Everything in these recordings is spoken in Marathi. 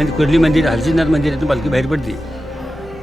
म्हणजे कुर्ली मंदिर हलसिद्धनाथ मंदिरातून पालखी बाहेर पडते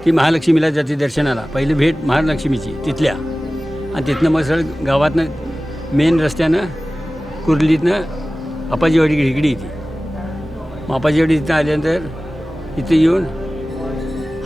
ती महालक्ष्मीला जाते दर्शनाला. पहिली भेट महालक्ष्मीची तिथल्या. आणि तिथनं मग सरळ गावातनं मेन रस्त्यानं कुर्लीतनं अपाजीवाडी इकडे येते मग अपाजीवाडी तिथं आल्यानंतर इथं येऊन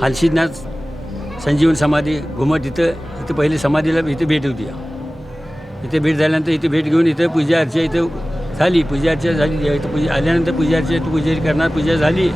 हालशीनाथ संजीवन समाधी घुमट इथं इथं पहिले समाधीला इथे भेट होती. इथे भेट झाल्यानंतर इथे भेट घेऊन इथं पूजा अर्चा इथं झाली पूजा झाली तर पूजा आल्यानंतर पूजाची तू पूजारी करणार पूजा झाली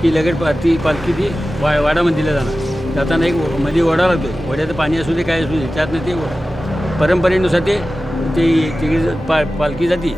की लगेच पा ती पालखी ती वा वाडा मंदिरला जाणार. जाताना एक मध्ये ओढा लागतो. ओढ्याचं पाणी असू दे काय असू दे त्यातनं ते परंपरेनुसार ते ती तिकडे पा पालखी जाती.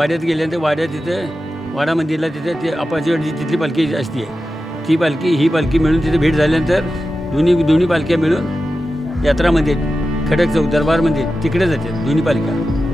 वाड्यात गेल्यानंतर वाड्यात तिथं वाडा मंदिरला तिथे ते अपाची तिथली पालखी असते ती पालखी ही पालखी मिळून तिथे भेट झाल्यानंतर दोन्ही दोन्ही पालख्या मिळून यात्रा मंदिर खडक चौक दरबार मंदिर तिकडे जातात दोन्ही पालख्या.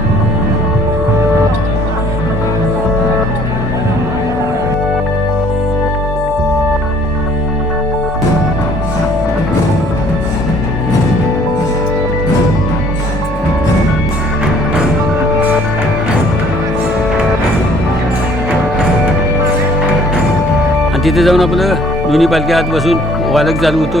आणि तिथे जाऊन आपलं दोन्ही पालख्या आत बसून वालक चालू होतो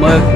मग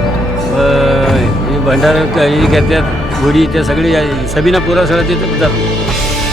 भंडारा क- घोडी त्या सगळे सबिना पुरा सगळं तिथं जातो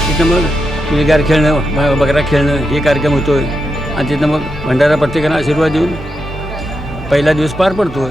तिथं मग गार खेळणं बकरा खेळणं हे कार्यक्रम होतो आणि तिथं मग भंडारा प्रत्येकाला आशीर्वाद देऊन पहिला दिवस पार पडतो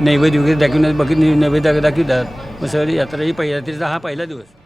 नैवेद्य वगैरे दाखवण्यात बघित नैवेद्य दाखवतात. मग सगळी यात्रा ही पहिल्या यात्रेचा हा पहिला दिवस.